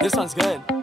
This one's good.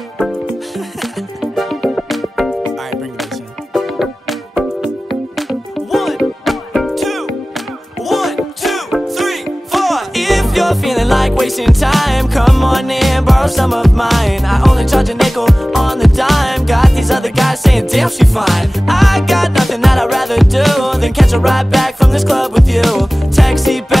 Like wasting time, come on in, borrow some of mine. I only charge a nickel on the dime. Got these other guys saying, damn, she fine. I got nothing that I'd rather do than catch a ride back from this club with you. Taxi, backseat,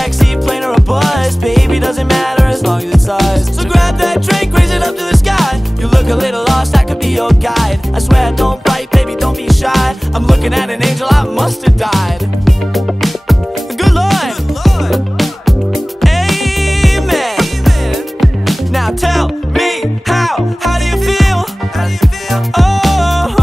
tell me how, how do you feel? How do you feel? Oh,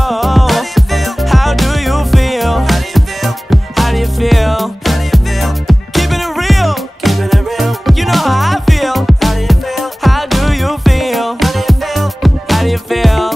how do you feel? How do you feel? How do you feel? How do you feel? Keeping it real, keeping it real. You know how I feel. How do you feel? How do you feel? How do you feel? How do you feel?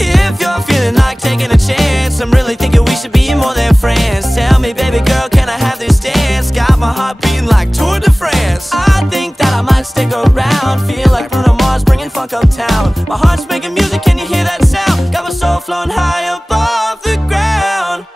If you're feeling like taking a chance, I'm really thinking we should be more than friends. Tell me, baby girl, can I have this dance? Got my heart beating like Tour de France. I think that I might stick around sound Feel like Bruno Mars bringing funk uptown My heart's making music, can you hear that sound? Got my soul flown high above the ground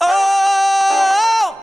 Oh,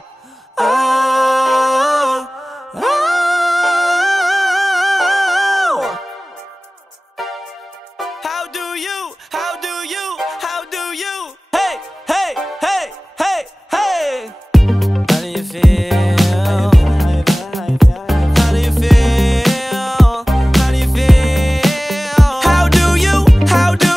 oh, oh, oh. How do you, how